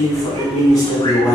you for the ministry word.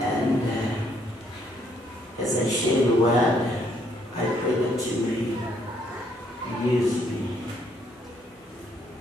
And uh, as I share the word, I pray that you may use me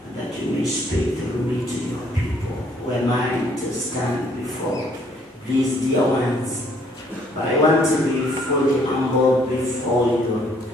and that you may speak through me to your people. Who am I to stand before these dear ones? But I want to be fully humbled before you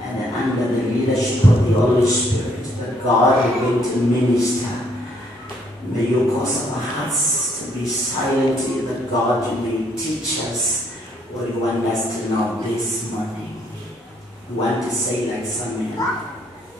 and under the leadership of the Holy Spirit that God is going to minister. May you cause our hearts to be silent here, that God you may teach us what you want us to know this morning. We want to say like Samuel,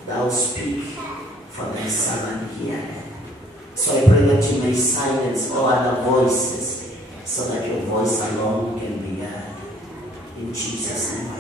Thou speak for thy servant here. So I pray that you may silence all other voices so that your voice alone can be heard. In Jesus' name I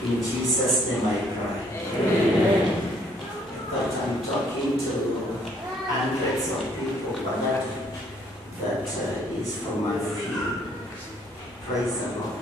pray. In Jesus' name I pray. I thought I'm talking to hundreds of people, but that, that uh, is from my few. Praise the Lord.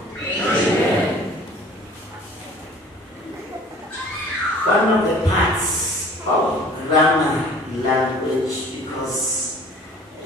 One of the parts of grammar language, because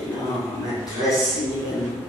you know, I'm addressing even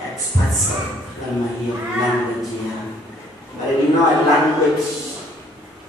experts of grammar here, language here. But you know, a language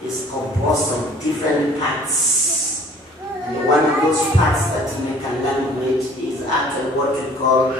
is composed of different parts. And one of those parts that make a language is actually what we call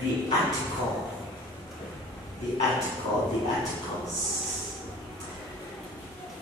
the article. The article, the articles.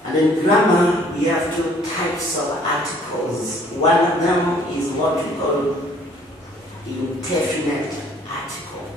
And in grammar, we have two types of articles. One of them is what we call indefinite article.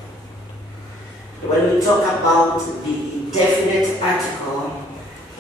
When we talk about the indefinite article,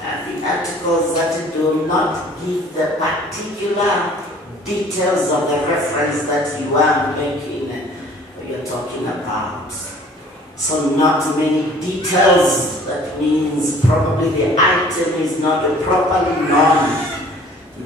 uh, the articles that do not give the particular details of the reference that you are making, you're talking about. So not many details, that means probably the item is not properly known.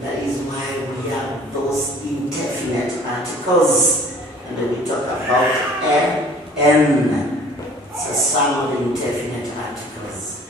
That is why we have those indefinite articles. And then we talk about N. It's a sum of indefinite articles.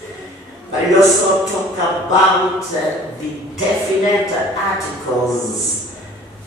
But we also talk about uh, the definite articles.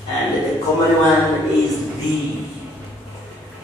And the common one is the.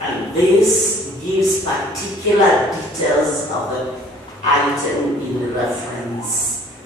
And this gives particular details of the item in reference.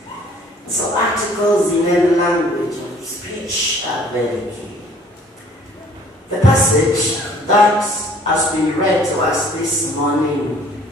So articles in any language of speech are very key. The passage that has been read to us this morning,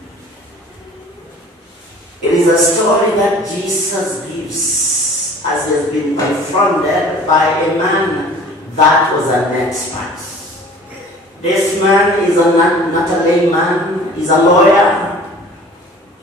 it is a story that Jesus gives as he has been confronted by a man that was an expert. This man is a, not, a layman, he's a lawyer.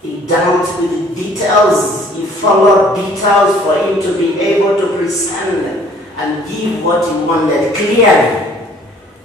He dealt with details, he followed details for him to be able to present and give what he wanted clearly.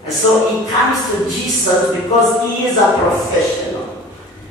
And so he comes to Jesus because he is a professional.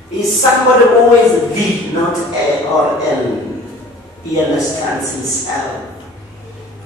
He's somebody who is the, not A or N. He understands himself.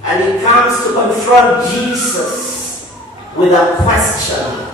And he comes to confront Jesus with a question.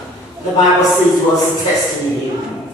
The Bible says he was testing him.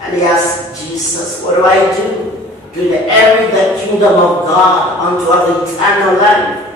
And he asked Jesus, What do I do to inherit the kingdom of God unto eternal life?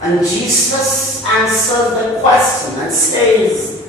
And Jesus answered the question and says,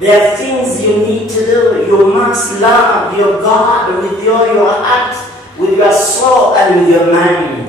There are things you need to do. You must love your God with your, your heart, with your soul, and with your mind.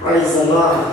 Praise the Lord.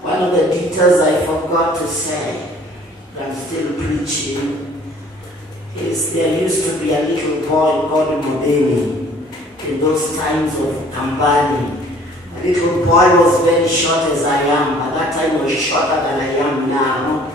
One of the details I forgot to say, but I'm still preaching, is there used to be a little boy called Muthini in those times of Kambani. A little boy was very short as I am. At that time was shorter than I am now.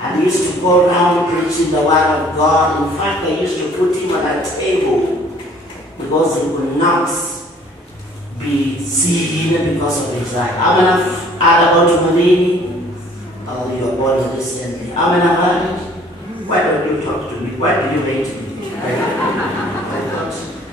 And he used to go around preaching the word of God. In fact, I used to put him at a table because he could not be seen because of. I'm gonna add about Muthini. Oh, your boy recently. I'm gonna add Why don't you talk to me? Why do you hate me?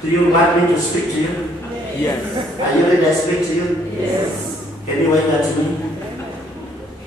do you want me to speak to you? Yes. Are you ready to speak to you? Yes. Can you wave at me?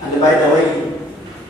And by the way,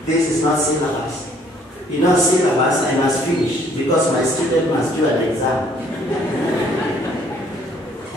this is not syllabus. You know, syllabus I must finish because my student must do an exam.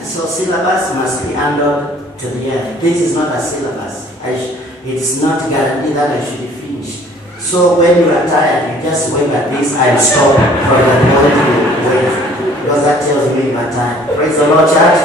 And so syllabus must be handed to the end. This is not a syllabus. I sh- it's not guaranteed that I should be finished. So when you are tired, you just wave at this and stop for the you wait. Because that tells me you are tired. Praise the Lord, church.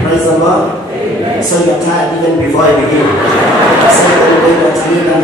Praise the Lord. So you're tired even before I begin. Said, when you wave at me, then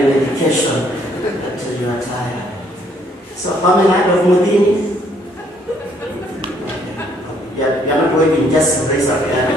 your medication until you are tired. So how many out of Muthini? You're, you're not waving, just raise up your hand.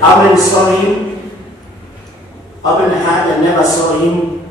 How saw him? Many had and never saw him?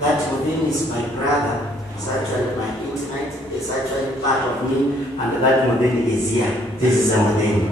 That within is my brother. It's actually my intimate. It's actually part of me. And that within is here. This is the within.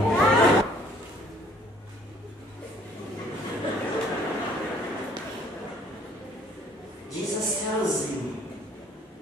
Jesus tells him,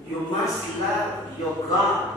you must love your God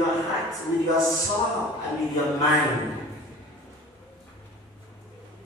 your heart, with your soul, and with your mind.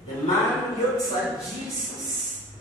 The man looks at Jesus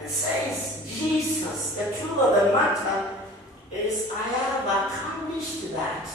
and says, Jesus, the truth of the matter is I have accomplished that.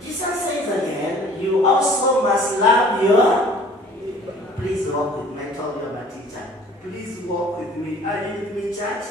Jesus says again, you also must love your. Please walk with me. I told you about teacher. Please walk with me. Are you with me, church?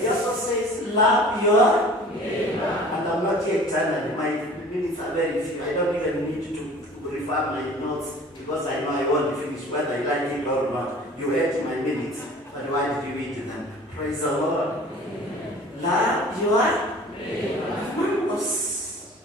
He also says, love your. And I'm not yet done. My minutes are very few. I don't even need to refer my notes because I know I won't finish whether I like it or not. You ate my minutes, but why did you eat them? Praise the Lord. Love your among us.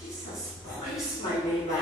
Jesus, praise my neighbor?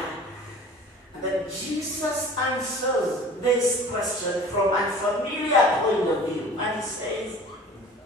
And then Jesus answers this question from a familiar point of view. And he says,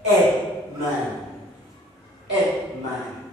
a man. A man.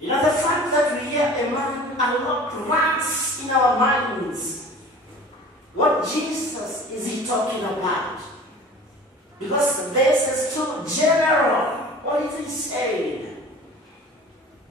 You know, the fact that we hear a man a lot runs in our minds. What Jesus is he talking about? Because this is too general. What is he saying?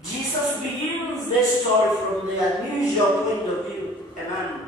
Jesus begins this story from the unusual point of view. A man.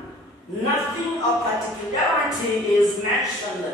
Nothing of particularity is mentioned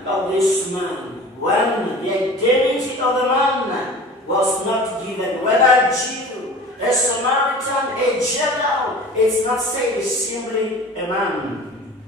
about this man. When the identity of the man was not given, whether Jew, a Samaritan, a Gentile, it's not said, it's simply a man.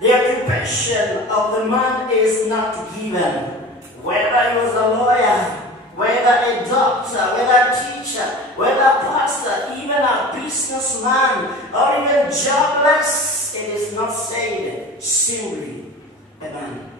The occupation of the man is not given. Whether he was a lawyer, whether a doctor, whether a teacher, whether a pastor, even a businessman, or even jobless, it is not said simply a man.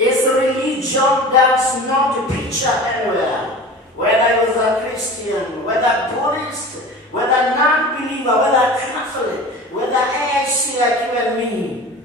His religion that's not a picture anywhere. Whether he was a Christian, whether Buddhist, whether non-believer, whether Catholic, whether AIC like you and me,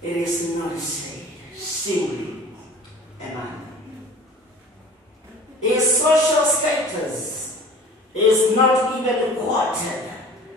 it is not said simply a man. His social status is not even quoted.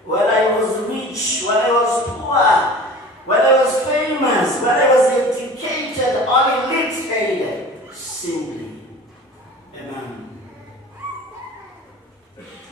Whether he was rich, whether he was poor, whether he was famous, whether he was educated or illiterate, simply a man.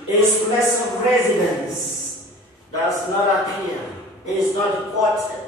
His place of residence does not appear, is not quoted.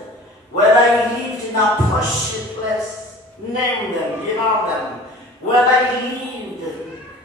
Whether he lived in a posh place, name them, you know them. Whether he lived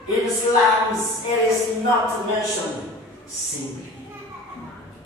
in slums, it is not mentioned. Simply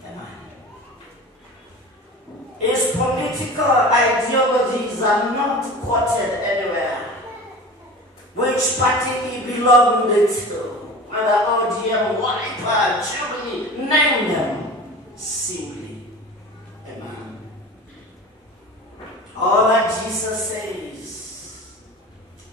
a man. His political ideologies are not quoted anywhere. Which party he belonged to, whether ODM, Wiper, Jubilee, name them. Simply a man. All that Jesus says,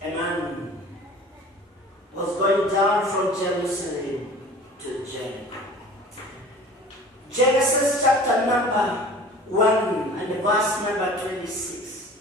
a man was going down from Jerusalem to Jericho. Genesis chapter number 1 and verse number 26.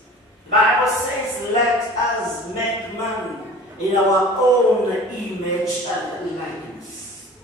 Bible says, let us make man in our own image and likeness.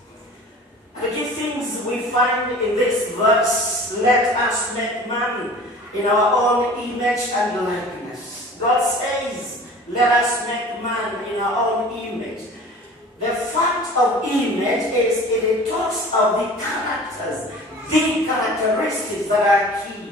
The key we find in this verse, let us make man in our own image and likeness. God says, let us make man in our own image. The fact of image is it talks of the characters, the characteristics that are key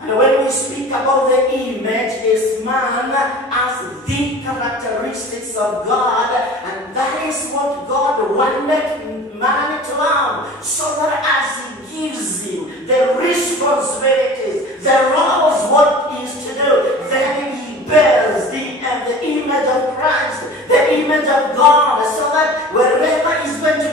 And when we speak about the image, is man as the characteristics of God, and that is what God wanted man to have, so that as He gives him the responsibilities, the roles, what he is to do, then he bears the, uh, the image of Christ, the image of God, so that wherever he's going to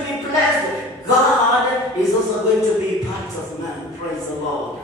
be blessed, God is also going to be part of man. Praise the Lord.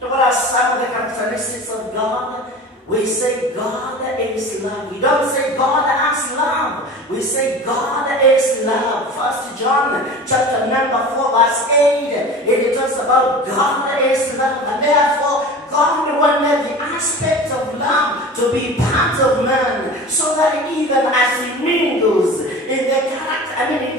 What are some of the characteristics of God? We say God is love. We don't say God has love. We say God is love. First John chapter number 4 verse 8. It talks about God is love. And therefore God wanted the aspect of love to be part of man. So that even as he mingles in the character, I mean in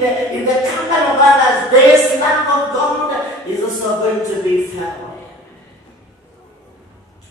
the in the company of others, this love of God is also going to be felt.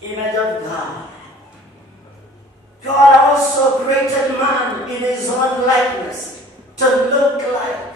Image of God. God also created man in his own likeness to look like.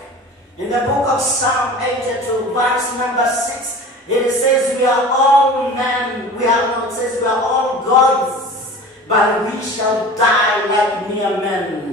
In the book of Psalm 82, verse number 6, it says, We are all men, we are not, says, We are all gods, but we shall die like mere men.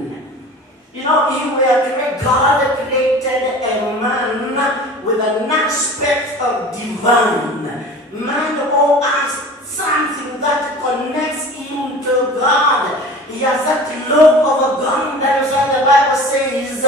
You know, he were God created a man with an aspect of divine. Man oh, all has something that connects him to God. He has that look of a God. That is why the Bible says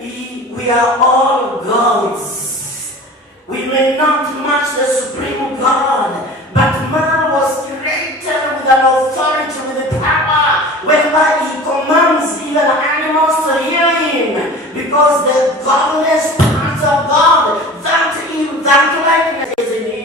he, we are all gods. We may not match the supreme God, but man was created with an authority, with a power, whereby he commands even animals to hear him, because the godless part of God, that, in, that likeness is in him.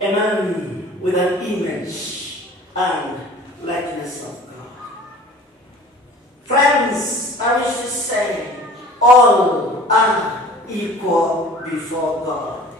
A man with an image and likeness of God. Friends, I wish to say, all are equal before God.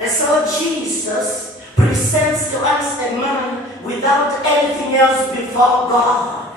And so Jesus presents to us a man without anything else before God.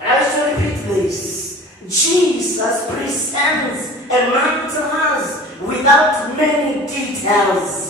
And I to repeat this. Jesus presents a man to us without many details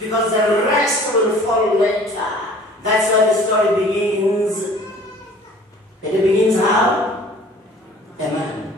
because the rest will follow later. That's where the story begins. And it begins how? A man.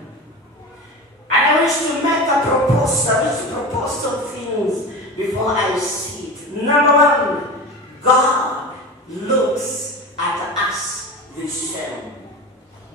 And I wish to make a proposal. I wish to propose some things before I see it. Number one, God looks at us the same.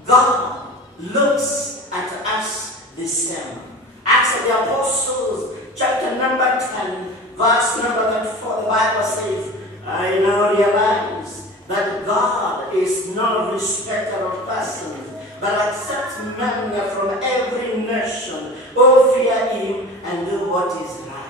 God looks at us the same. Acts of the Apostles, chapter number 10, verse number 34, the Bible says, uh, I now realize that God is no respecter of persons, but accepts men from every nation who fear Him and do what is right.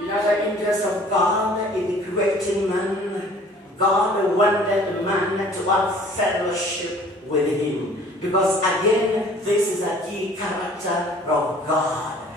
In the interest of God in creating man, God wanted man to have fellowship with Him. Because again, this is a key character of God.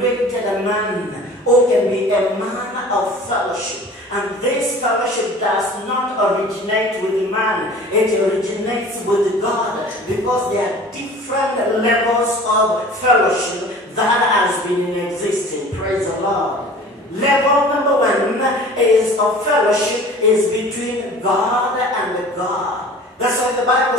Created a man who can be a man of fellowship. And this fellowship does not originate with man, it originates with God because there are different levels of fellowship that has been in existence. Praise the Lord. Level number one is of fellowship is between God and God. That's why the Bible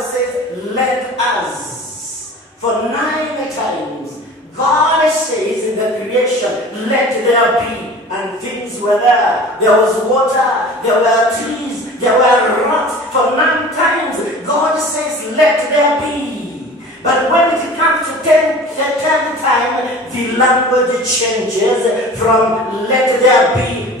says, let us. For nine times, God says in the creation, let there be. And things were there. There was water, there were trees, there were rocks. For nine times, God says, let there be. But when it comes to ten, the tenth time, the language changes from let there be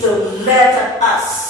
to let us.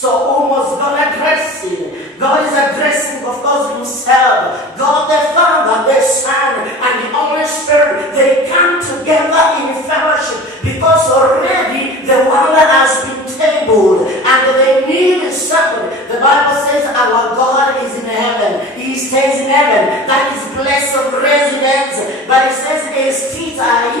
So almost God addressing. God is addressing, of course, Himself. God the Father, the Son, and the Holy Spirit, they come together in fellowship because already the world has been tabled and they need somebody. The Bible says our God is in heaven. He stays in heaven. That is place of residence. But it says his feet are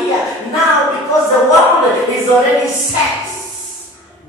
here now because the world is already set.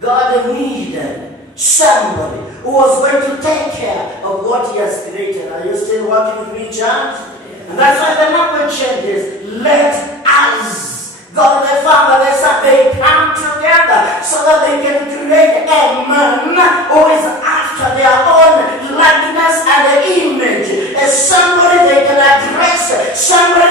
God needed somebody who was going to take care of what he has created. Are you still working with me, church? And that's why the language changes. Let us, God the Father, the Son, they come together so that they can create a man who is after their own likeness and image. As somebody they can address, somebody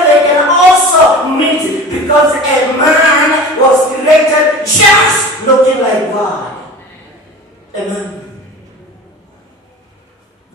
they can also meet because a man was created just looking like God. Amen.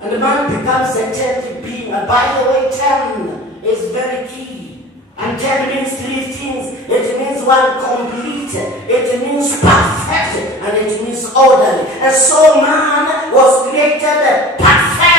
And the man becomes a tenth being. And by the way, ten is very key. And ten means three things. It means one complete. It means perfect. And it means orderly. And so man was created perfect.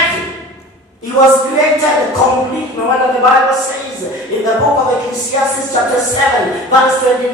He was created complete. Wonder the Bible says in the book of Ecclesiastes chapter 7 verse 29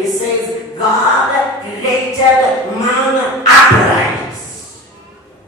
it says God created man upright.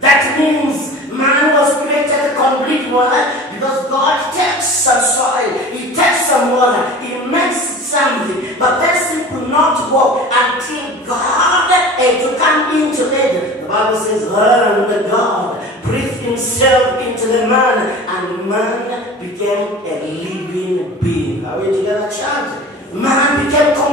That means man was created complete one because God takes some soil, He takes some water, He makes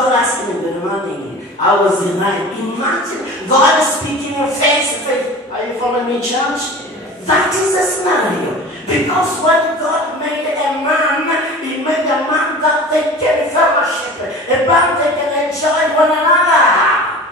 God you, good morning. I was in line. Imagine God speaking face to face. Are you following me, church? That is the scenario. Because when God made a man, He made a man that they can fellowship, a man they can enjoy one another.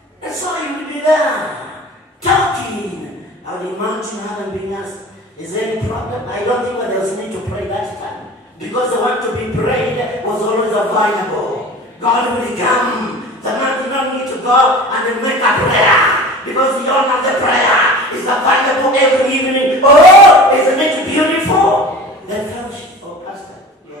And so you will be there, talking. I would imagine having been asked, is there any problem? I don't think there was need to pray that time. Because the one to be prayed was always available. God will come. The man did not need to go and make a prayer. Because the honor of the prayer is available every evening. Oh, isn't it beautiful? The fellowship. Oh, Pastor, your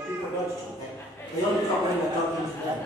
people don't talk that. They only talk when you're talking to them.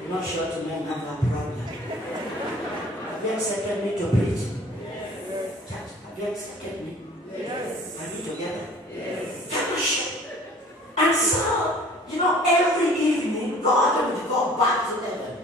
You're not sure to men have a problem. Have you accepted me to preach? Yes. Have you accepted me? Yes. Are we together? Yes. Fellowship. And so, you know, every evening, God would go back to heaven.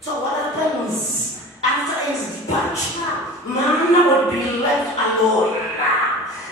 So what happens after his departure? Manna would be left alone.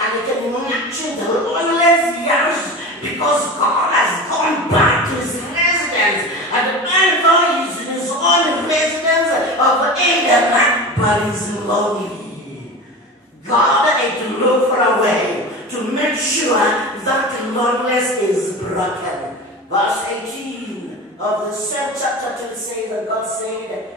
And you can imagine the loneliest years because God has gone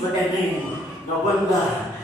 Give a name. No wonder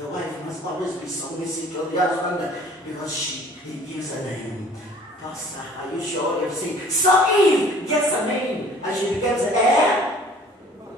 the wife must always be submissive to the husband because she he gives a name. Pastor, are you sure you've seen? So Eve gets a name and she becomes an heir.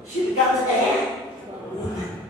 She becomes an heir. Woman.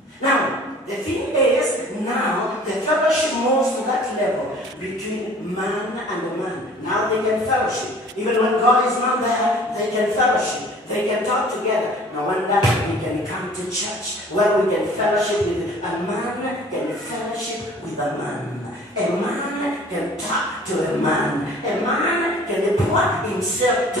Now, the thing is, now the fellowship moves to that level between man and man. Now they can fellowship. Even when God is not there, they can fellowship. They can talk together. No wonder we can come to church where we can fellowship with a man can fellowship with a man. A man can talk to a man. A man can pour himself to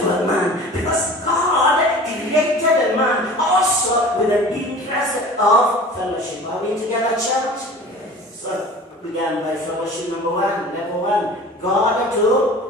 a man. Because God created a man also with an interest of fellowship. Are we together, church? Yes. So, began by fellowship number one. Number one, God to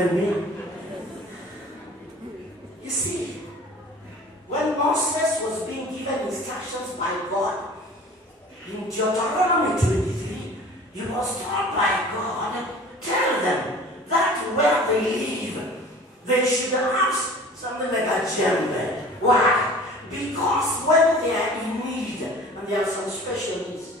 They should have something like a gentleman. Why? Because when they are in need, and they are some special needs,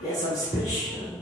they are some special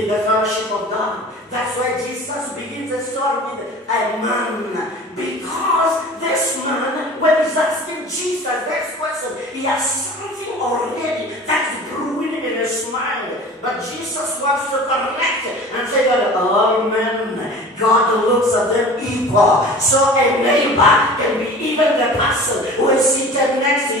the fellowship of God. That's why Jesus begins the story with a man. Because this man, when he's asking Jesus this question, he has something already that's brewing in his mind. But Jesus wants to correct and say that all men, God looks at them equal. So a neighbor can be even the person who is seated next to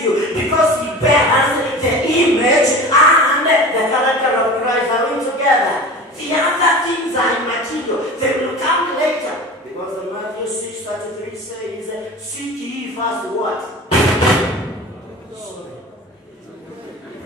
you because he bears the image and the character of Christ. Are we together? The other things are immaterial. They will come later. Because the Matthew 6 33 says, Seek ye first what?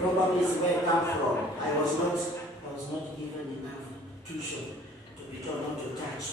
Probably is where I come from. I was not I was not given enough tuition to be told not to touch.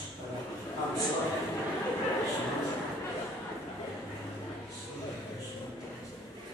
I'm sorry.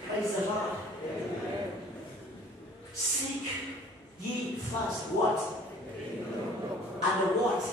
Praise the Lord. Seek ye first what? And the what?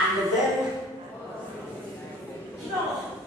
And then, you know,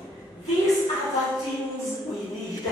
these other things we need,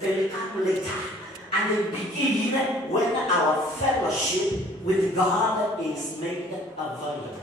they come later. And they begin when our fellowship with God is made available.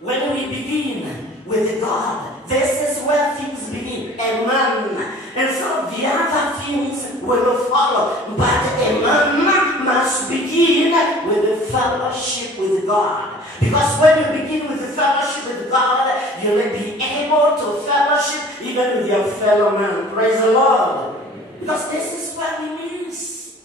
When we begin with God, this is where things begin. Amen. And so the other things will follow. But a man must begin with the fellowship with God. Because when you begin with the fellowship with God, you'll be able to fellowship even with your fellow man. Praise the Lord. Because this is what he means.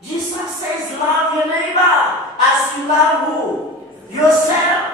Jesus says, love your neighbor as you love who? Yourself.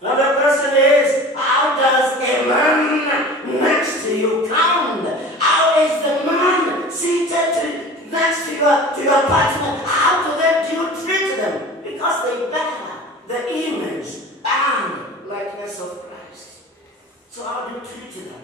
Another question is, how does a man next to you count? How is the man seated next to your, to your partner? How do, they, do you treat them? Because they bear the image and likeness of Christ. So how do you treat them?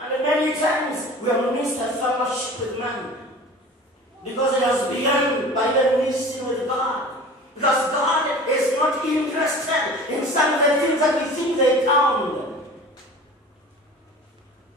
And many times we have missed a fellowship with man. Because it has begun by the missing with God. Because God is not interested in some of the things that we think they count.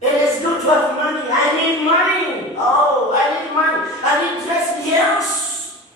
It is good to have money. I need money. Oh, I need money. I need dress. Yes.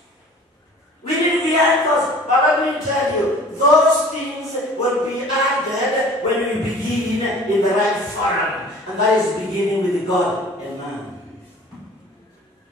We need vehicles. But let me tell you, those things will be added when we begin in the right forum. And that is beginning with God and man.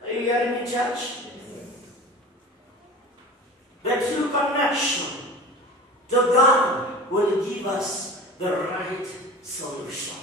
Are you hearing me, church? The true connection to God will give us the right solution.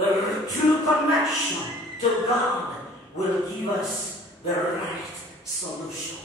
The true connection to God will give us the right solution.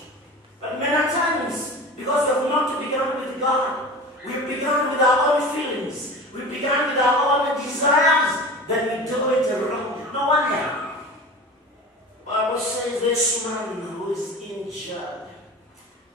But many times, because we have not begun with God, we've begun with our own feelings, we've begun with our own desires, then we do it wrong. No wonder. Bible says this man who is injured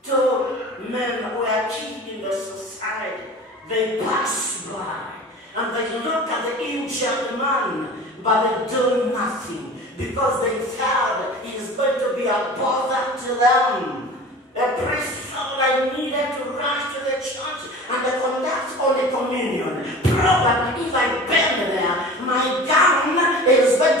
Two men were key in the society. They pass by and they look at the injured man, but they do nothing because they felt he is going to be a bother to them. The priest felt I needed to rush to the church and to conduct Holy Communion. Probably if I bend there, my gown is going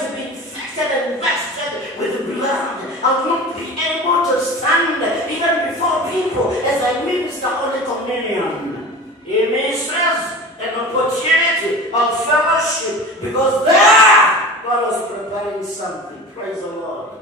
to be infected and invested with blood. I will not be able to stand even before people as I minister Holy Communion. It misses an opportunity of fellowship because there God was preparing something. Praise the Lord.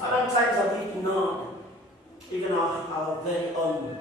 How many times have we ignored even our, our very own?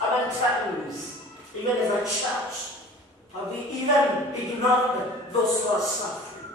How many times, even as a church, have we even ignored those who are suffering?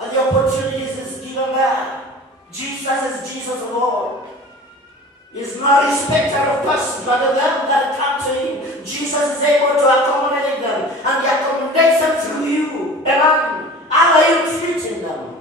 And the opportunities is given there. Jesus is Jesus Lord. He's not respecter of persons, but of them that come to him. Jesus is able to accommodate them, and he accommodates them through you. Amen. How are you treating them?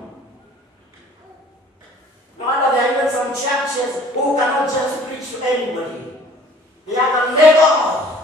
No wonder there are even some churches who cannot just preach to anybody. They have a level.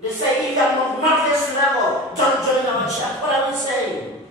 They say, if you are not this level, don't join our church. What are we saying?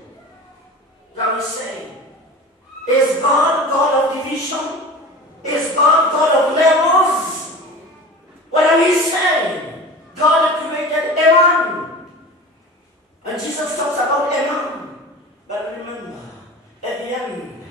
What are we saying? Is God God of division? Is God God of levels? What are we saying? God created man. And Jesus talks about a man. But remember, at the end,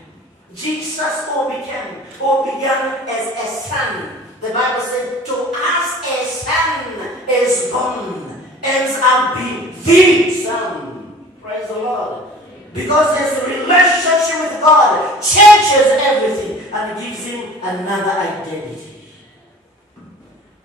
Jesus all became, all began as a son. The Bible said, to us a son is born, ends up being the son. Praise the Lord. Because his relationship with God changes everything and gives him another identity.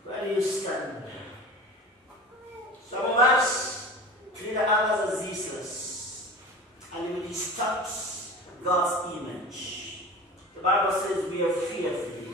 Where do you stand? Some of us, treat others as useless. And it distorts God's image. The Bible says we are fearfully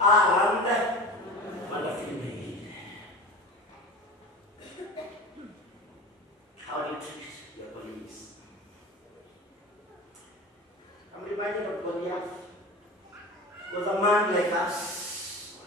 and wonderfully made. How do you treat your colleagues? I'm reminded of Goliath. Was a man like us.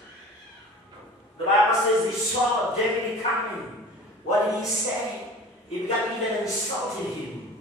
The Bible says he saw David coming. What did he say? He began even insulting him.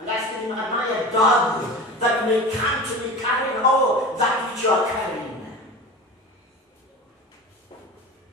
And asking him, Am I a dog that may come to me carrying all that which you are carrying?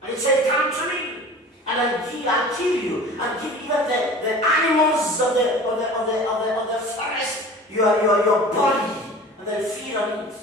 And he said, Come to me, and I'll, give, I'll kill you. I'll give even the, the animals of the, of, the, of, the, of, the, of the forest your, your, your body, and they'll feed on it.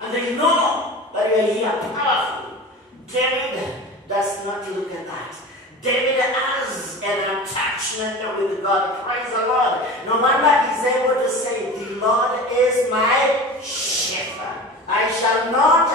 And they know that you are here powerful. David not look at that. David has an attachment with God. Praise the Lord. No wonder he's able to say, The Lord is my shepherd. I shall not.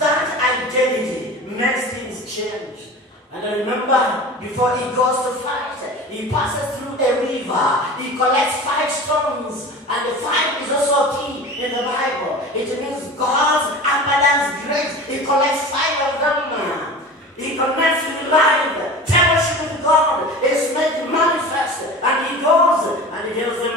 That identity makes things change. And I remember before he goes to fight, he passes through a river. He collects five stones. And the five is also a key in the Bible. It means God's abundance grace. He collects five of them. He connects with life. Fellowship with God is made manifest. And he goes and he tells the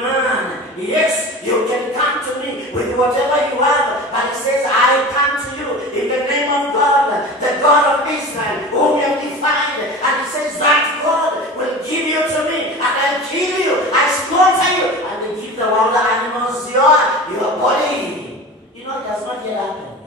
man, Yes, you can come to me with whatever you have. But he says, I come to you in the name of God, the God of Israel, whom you have defied. And he says, That God will give you to me, and I'll kill you, I slaughter you, and I give the wild animals your, your body. You know, it has not yet happened.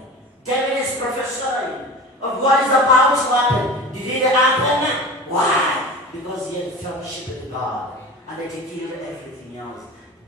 David is prophesying of what is about to happen. Did it happen? Why? Because he had fellowship with God and that he killed everything else.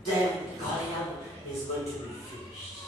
Then Goliath is going to be finished.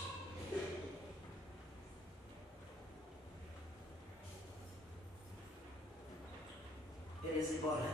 It is important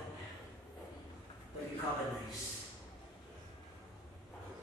that you colonize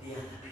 the other people.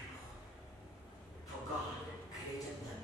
For God created them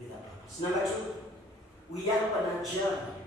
with a purpose. Number two, we are on a journey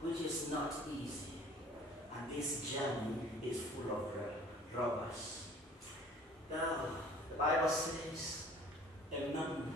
which is not easy. And this journey is full of robbers. Now, the Bible says a man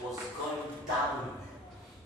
was going down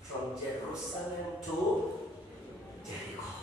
from Jerusalem to Jericho.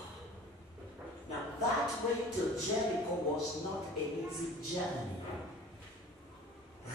Now, that way to Jericho was not an easy journey.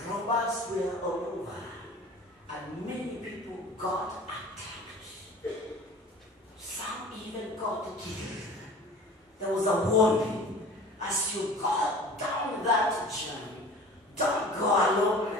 Robbers were all over, and many people got attacked. Even got killed. There was a warning as you go down that journey. Don't go alone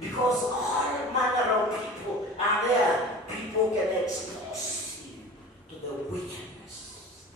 because all manner of people are there. People can expose you to the wickedness.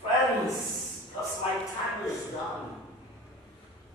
Friends, because my time is done,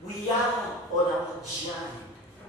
we are on our journey.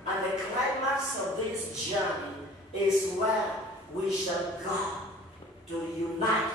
And the climax of this journey is where we shall go to unite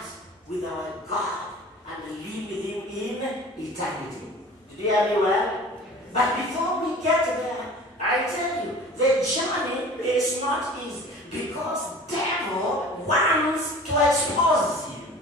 with our God and live with Him in eternity. Did you hear me well? But before we get there, I tell you, the journey is not easy because devil wants to expose you.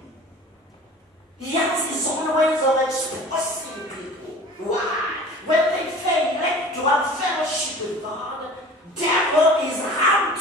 He has his own ways of exposing people. Why? When they fail to have fellowship with God, devil is out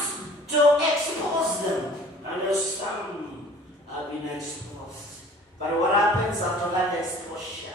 to expose them. And some have been exposed. But what happens after that exposure?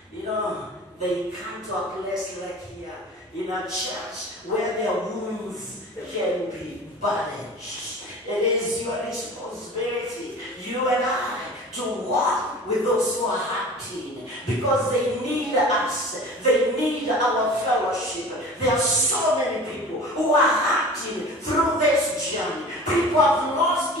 You know, they come to a place like here in a church where their wounds can be bandaged. It is your responsibility, you and I, to walk with those who are hurting because they need us. They need our fellowship. There are so many people who are hurting through this journey. People have lost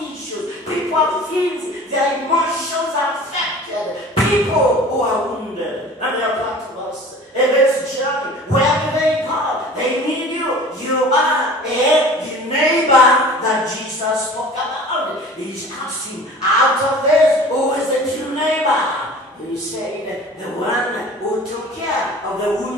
issues. People have things, their emotions are affected. People who are wounded. And they are part of us. In this journey, where do they go? They need you. You are a neighbor that Jesus spoke about. He's asking, out of this, who is the true neighbor? He said, the one who took care of the.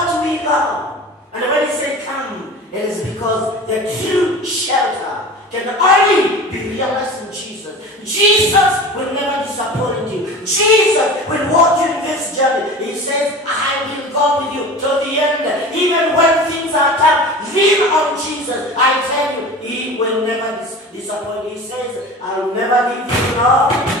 be realized in Jesus. Jesus will never disappoint you. Jesus will walk you in this journey. He says, I will go with you to the end. Even when things are tough, lean on Jesus. I tell you, he will never dis disappoint you. He says, I will never leave you nor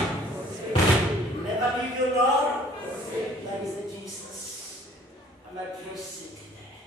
never leave you alone. that is the Jesus. And I praise you today.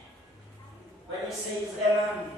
When he says, Amen,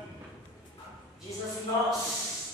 Jesus knows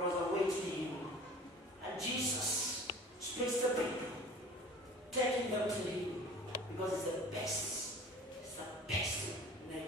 was awaiting him. And Jesus speaks to people, taking them to him because it's the best. It's the best neighbor.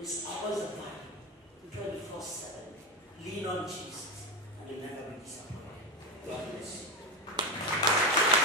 It's always a value. 24 7. Lean on Jesus and you'll never be disappointed. God bless you.